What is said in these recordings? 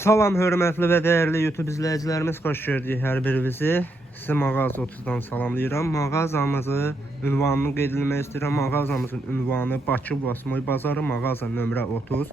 Salam hörmətli və dəyərli YouTube izləyicilərimiz, xoş gördük hər birinizi. Sizi Mağaza 30-dan salamlayıram. Mağazamızı ünvanını qeyd etmək istəyirəm. Mağazamızın ünvanı Bakı Basmoy bazarı, mağaza nömrə 30.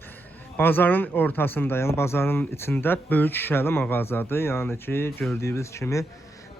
Bazarın ortasında, yəni bazarın içində böyük şüşəli mağazadır. Yəni ki, gördüyünüz kimi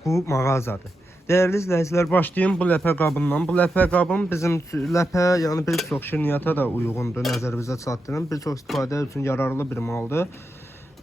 bu mağazadır. Değerli izləyicilər, başlayayım bu ləpə qabından. Bu ləpə qabım bizim ləpə, yəni bir çox şirniyyata da uyğundur, nəzərinizə çatdırım. Bir çox istifadə üçün yararlı bir maldır.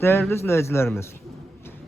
Değerli izləyicilərimiz,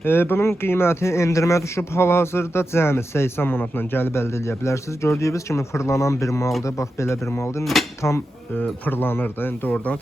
e, bunun qiyməti endirmə düşüb hal-hazırda cəmi 80 manatla gəlib əldə edə bilərsiniz. Gördüyünüz kimi fırlanan bir maldır. Bax belə bir maldır. Tam e, fırlanır da, indi oradan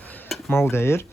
mal deyir.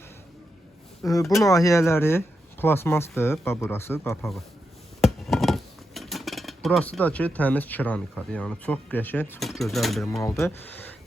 E, bu nahiyələri plasmasdır, bax burası qapağı. Burası da ki təmiz keramikadır. Yəni çox qəşəng, çox gözəl bir maldır.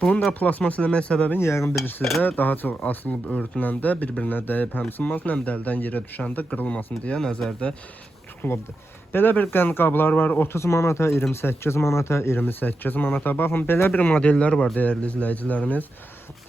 Bunun da plasmas eləmək səbəbini yəqin bilirsiniz də, daha çox asılıb örtüləndə bir-birinə dəyib həm sınmasın, həm də əldən yerə düşəndə qırılmasın deyə nəzərdə tutulubdur. Belə bir qən qablar var 30 manata, 28 manata, 28 manata. Baxın, belə bir modellər var dəyərli izləyicilərimiz.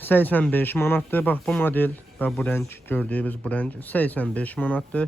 85 manatdır. Bax bu model, bax bu rəng gördüyünüz bu rəng 85 manatdır.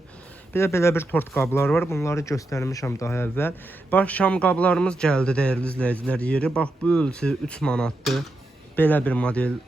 Bir də belə bir tort qablar var. Bunları göstərmişəm daha əvvəl. Bax şam qablarımız gəldi dəyərli izləyicilər. Yeri bax bu ölçü 3 manatdır. Belə bir model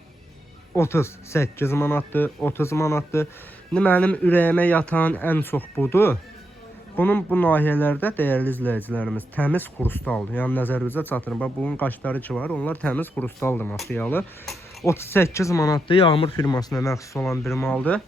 38 manatdır, 30 manatdır. İndi mənim ürəyimə yatan ən çox budur. Bunun bu nahiyələrdə dəyərli izləyicilərimiz təmiz xrustaldır. Yəni nəzərinizə çatdırın. Bax bunun qaşları ki var, onlar təmiz xrustaldır materialı. 38 manatdır. Yağmur firmasına məxsus olan bir maldır.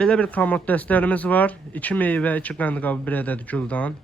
Belə bir komod dəstlərimiz var. 2 meyvə, 2 qəndqabı, 1 ədəd güldan.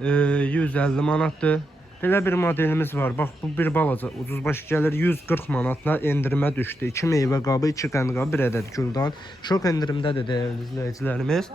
E, 150 manatdır. Belə bir modelimiz var. Bax bu bir balaca ucuz baş gəlir 140 manatla endirmə düşdü. 2 meyvə qabı, 2 qəndqabı, 1 ədəd güldan. Çox endirimdədir dəyərli izləyicilərimiz.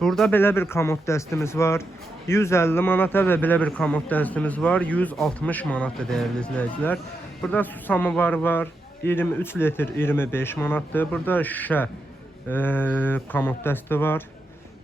Burada belə bir komod dəstimiz var. 150 manata və belə bir komod dəstimiz var. 160 manatdır dəyərli izləyicilər. Burada su samovarı var. 23 litr 25 manatdır. Burada şüşə e, komod dəsti var.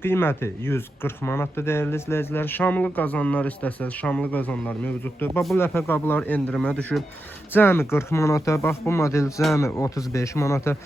Qiyməti 140 manatdır dəyərli izləyicilər. Şamlı qazanlar istəsəz, şamlı qazanlar mövcuddur. Bax bu ləpə qablar endirmə düşüb. Cəmi 40 manata. Bax bu model cəmi 35 manata.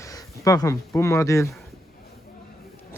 Baxın bu model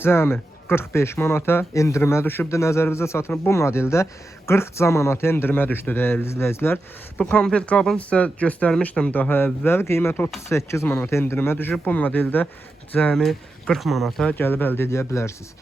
cəmi 45 manata endirmə düşübdür. Nəzərinizə çatdırın. Bu modeldə 40 manata endirmə düşdü dəyərli izləyicilər. Bu konfet qabını sizə göstərmişdim daha əvvəl. Qiyməti 38 manata endirmə düşüb. Bu modeldə cəmi 40 manata gəlib əldə edə bilərsiniz.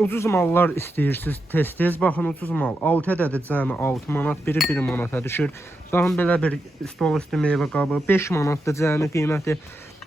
Ucuz mallar istəyirsiniz, tez-tez baxın ucuz mal. 6 ədədi cəmi 6 manat, biri 1 manata düşür. Baxın belə bir stol üstü meyvə qabı 5 manatdır cəmi qiyməti.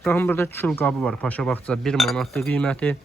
Baxın burada kül qabı var, paşa baxça 1 manatdır qiyməti.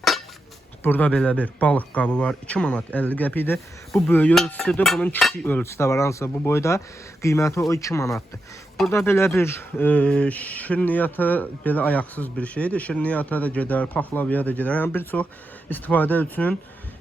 Burada belə bir balıq qabı var. 2 manat 50 qəpikdir. Bu böyük ölçüsüdür. Bunun kiçik ölçüsü də var. Hansısa bu boyda qiyməti o 2 manatdır. Burada belə bir e, şirniyyata belə ayaqsız bir şeydir. Şirniyyata da gedər, paxlavaya da gedər. Yəni bir çox istifadə üçün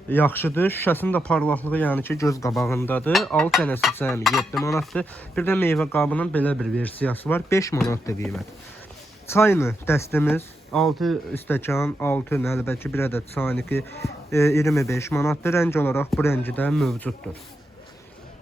yaxşıdır. Şüşəsinin də parlaqlığı yəni ki göz qabağındadır. 6 dənəsi cəmi 7 manatdır. Bir də meyvə qabının belə bir versiyası var. 5 manatdır qiymət. Çayını dəstimiz 6 stəkan, 6 nəlbəki bir ədəd çayniki e, 25 manatdır. Rəng olaraq bu rəngi də mövcuddur.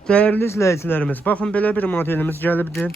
Dəyərli izləyicilərimiz, baxın belə bir modelimiz gəlibdir.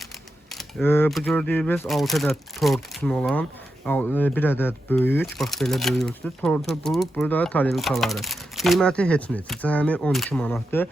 E, bu gördüyünüz 6 ədəd tort üçün olan e, bir ədəd böyük, bax belə böyükdür. Tortu bu, burada talilkaları. Qiyməti heç necə, cəmi 12 manatdır.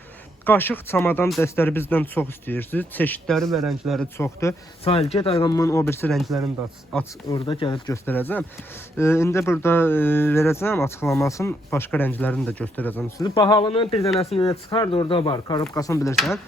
Qaşıq çamadan dəstləri bizdən çox istəyirsiniz. Çeşidləri və rəngləri çoxdur. Sahil get ayğamın o birisi rənglərini də aç, aç orada gəlib göstərəcəm. E, indi burada e, verəcəm açıqlamasını, başqa rənglərini də göstərəcəm sizə. Bahalının bir dənəsini də çıxardı, orada var. Karobkasını bilirsən.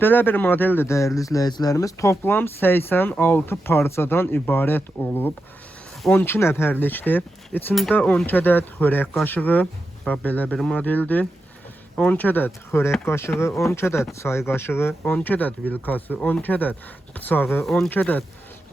Belə bir modeldir dəyərli izləyicilərimiz. Toplam 86 parçadan ibarət olub. 12 nəfərlikdir. İçində 12 ədəd xörək qaşığı, bax belə bir modeldir. 12 ədəd xörək qaşığı, 12 ədəd çay qaşığı, 12 ədəd vilkası, 12 ədəd bıçağı, 12 ədəd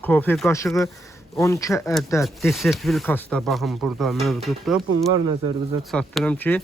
kofe qaşığı, 12 ədəd desert vilkası da baxın burada mövcuddur. Bunlar nəzərinizə çatdırım ki,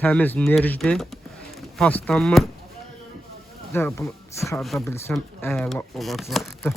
təmiz nerjdir. Paslanmır. Ya bunu çıxarda bilsəm əla olacaqdı.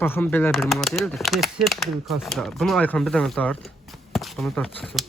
Baxın belə bir modeldir. Desert vilkası da. Bunu Ayxan bir dənə dart. Bunu dart çıxsın.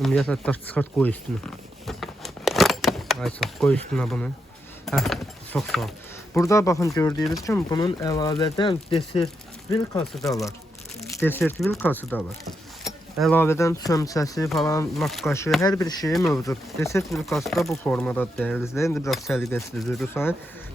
Ümumiyyətlə dart çıxart qoy üstünə. Ayça qoy üstünə bunu. Hə, çox sağ. Burada baxın gördüyünüz kimi bunun əlavədən desert vilkası da var. Desert vilkası da var. Əlavədən çömçəsi falan, naqqaşı, hər bir şeyi mövcud. Desert vilkası da bu formada dəyərli izləyir. İndi biraz səliqəsiz üzürürsən.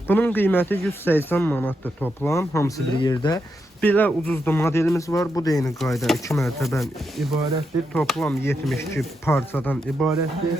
Bunun qiyməti 180 manatdır toplam, hamısı bir yerdə. Belə ucuzda modelimiz var. Bu da eyni qayda 2 mərtəbən ibarətdir. Toplam 72 parçadan ibarətdir.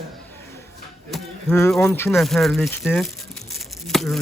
Hı, 12 nəfərlikdir.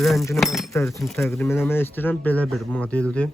Rəngini mən sizlər üçün təqdim eləmək istəyirəm. Belə bir modeldir.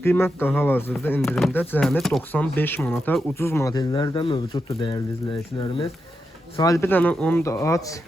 Qiymət də hal-hazırda endirimdə cəmi 95 manata ucuz modellər də mövcuddur dəyərli izləyicilərimiz. Sahibi dənə onu da aç.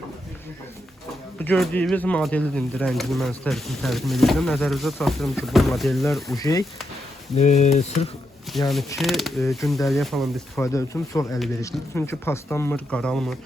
Modelin indi rəngini mən sizlər üçün təqdim edirəm. Nəzərinizə çatdırım ki, bu modellər ujey e, sırf yəni ki, e, gündəliyə falan istifadə üçün çox əlverişlidir. Çünki paslanmır, qaralmır,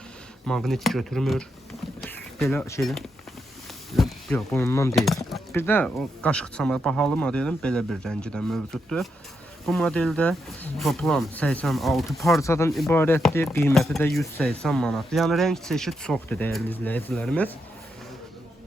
maqnit götürmür. Belə şeylər Yox, bu ondan deyil. Bir də o qaşıq çamar bahalı modelin belə bir rəngi də mövcuddur. Bu modeldə toplam 86 parçadan ibarətdir. Qiyməti də 180 manatdır. Yəni rəng çeşid çoxdur dəyərli izləyicilərimiz.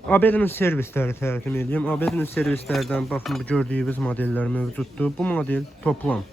Aberin servisləri təqdim edeyim. Aberin servislərdən baxın bu gördüyünüz modellər mövcuddur. Bu model toplam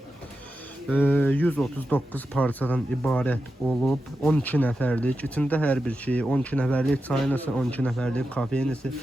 e, 139 parçadan ibarət olub 12 nəfərlik. İçində hər bir şey, 12 nəfərlik çayınası, 12 nəfərlik kafeynisi,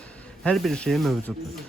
hər bir şey mövcuddur.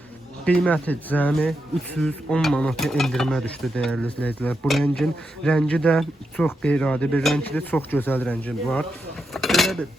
Qiyməti cəmi 310 manata endirmə düşdü dəyərli izləyicilər. Bu rəngin rəngi də çox qeyri-adi bir rəngdir, çox gözəl rəngi var. Belə bir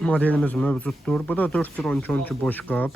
modelimiz mövcuddur. Bu da 412 boş qab.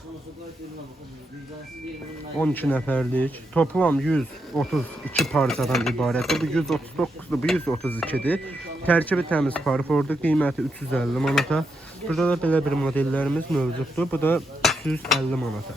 12 nəfərlik. Toplam 132 parçadan ibarətdir. Bu 139-dur, bu 132-dir. Tərkibi təmiz parfordur. Qiyməti 350 manata. Burada da belə bir modellərimiz mövcuddur. Bu da 350 manata.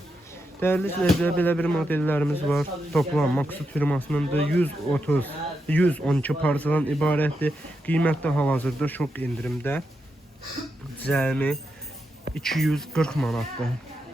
Dəyərli izləyicilər, belə bir modellərimiz var. Toplam Maksud firmasınındır. 130, 112 parçadan ibarətdir. Qiymət də hal-hazırda şok endirimdə. Cəmi 240 manatdır.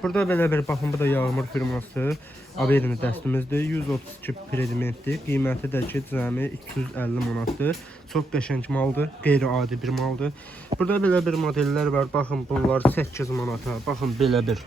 Burada belə bir baxın, bu da Yağmur firması. Averini dəstimizdir. 132 predmentdir. Qiyməti də ki, cəmi 250 manatdır. Çox qəşəng maldır. Qeyri-adi bir maldır. Burada belə bir modellər var. Baxın, bunlar 8 manata. Baxın, belə bir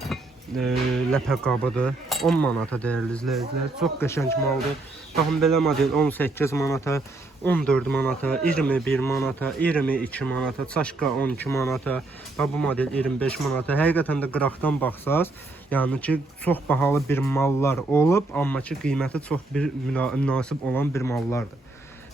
e, ləpə qabıdır. 10 manata dəyərli izləyicilər. Çox qəşəng maldır. Baxın, belə model 18 manata, 14 manata, 21 manata, 22 manata, çaşqa 12 manata, və bu model 25 manata. Həqiqətən də qıraqdan baxsaz, yəni ki, çox bahalı bir mallar olub, amma ki, qiyməti çox bir müna münasib olan bir mallardır.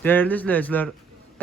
Dəyərli izləyicilər,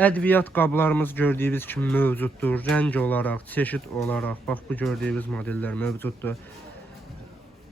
ədviyyat qablarımız gördüyünüz kimi mövcuddur. Rəng olaraq, çeşid olaraq, bax bu gördüyünüz modellər mövcuddur.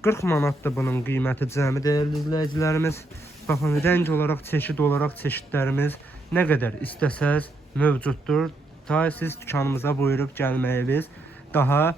40 manatdır bunun qiyməti cəmi dəyərli izləyicilərimiz. Baxın, rəng olaraq, çeşid olaraq çeşidlərimiz nə qədər istəsəz mövcuddur. Ta siz dükanımıza buyurub gəlməyiniz daha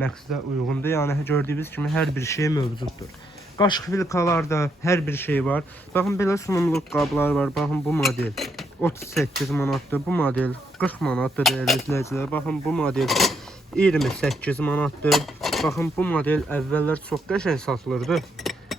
məqsədə uyğundur. Yəni gördüyünüz kimi hər bir şey mövcuddur. Qaşıq filkalarda hər bir şey var. Baxın belə sunumluq qablar var. Baxın bu model 38 manatdır. Bu model 40 manatdır dəyərli izləyicilər. Baxın bu model 28 manatdır. Baxın bu model əvvəllər çox qəşəng satılırdı.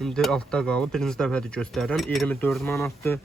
İndi altda qalıb. Birinci dəfədir göstərirəm. 24 manatdır.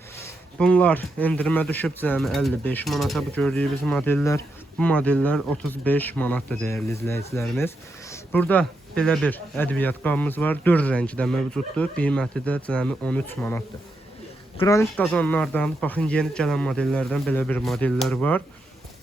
Bunlar endirmə düşüb cəmi 55 manata bu gördüyünüz modellər. Bu modellər 35 manatdır dəyərli izləyicilərimiz. Burada belə bir ədviyyat qabımız var. 4 rəngdə mövcuddur. Qiyməti də cəmi 13 manatdır. Qranit qazanlardan, baxın yeni gələn modellərdən belə bir modellər var.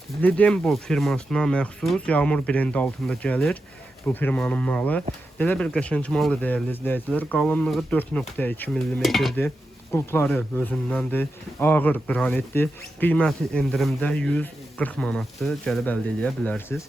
Lidembo firmasına məxsus Yağmur brendi altında gəlir bu firmanın malı. Belə bir qəşəng maldır dəyərli izləyicilər. Qalınlığı 4.2 mm-dir. Qulpları özündəndir. Ağır qranitdir. Qiyməti endirimdə 140 manatdır. Gəlib əldə edə bilərsiniz.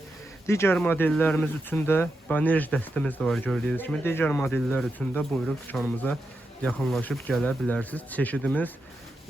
Digər modellərimiz üçün də banerj dəstəmiz də var gördüyünüz kimi. Digər modellər üçün də buyurub dükanımıza yaxınlaşıb gələ bilərsiniz. Çeşidimiz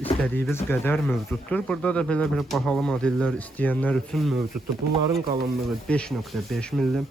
istədiyiniz qədər mövcuddur. Burada da belə bir bahalı modellər istəyənlər üçün mövcuddur. Bunların qalınlığı 5.5 mm.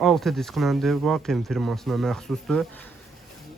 6 diskləndir. Vacuum firmasına məxsusdur.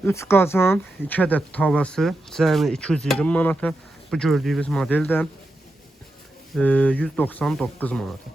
3 qazan, 2 ədəd tavası, cəmi 220 manata. Bu gördüyünüz model də e, 199 manata.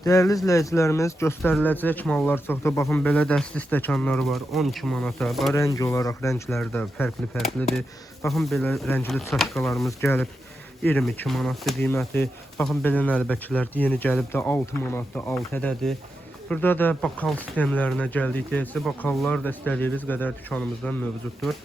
Dəyərli izləyicilərimiz, göstəriləcək mallar çoxdur. Baxın, belə dəsti stəkanları var, 12 manata. Və rəng olaraq rəngləri də fərqli-fərqlidir. Baxın, belə rəngli çaşqalarımız gəlib 22 manatdır qiyməti. Baxın, belə nəlbəkilər yeni gəlib də 6 manatdır, 6 ədədir. Burada da bakal sistemlərinə gəldikdə isə bakallar da istədiyiniz qədər dükanımızdan mövcuddur.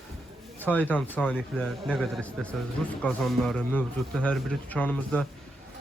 çaydan çayniklər, nə qədər istəsəniz, rus qazanları mövcuddur hər biri dükanımızda.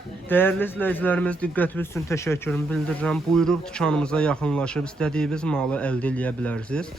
Dəyərli izləyicilərimiz, diqqətiniz üçün təşəkkürümü bildirirəm. Buyurub dükanımıza yaxınlaşıb istədiyiniz malı əldə edə bilərsiniz.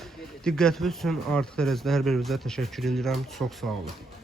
Diqqətiniz üçün artıq dərəcədə hər birinizə təşəkkür edirəm. Çox sağ olun.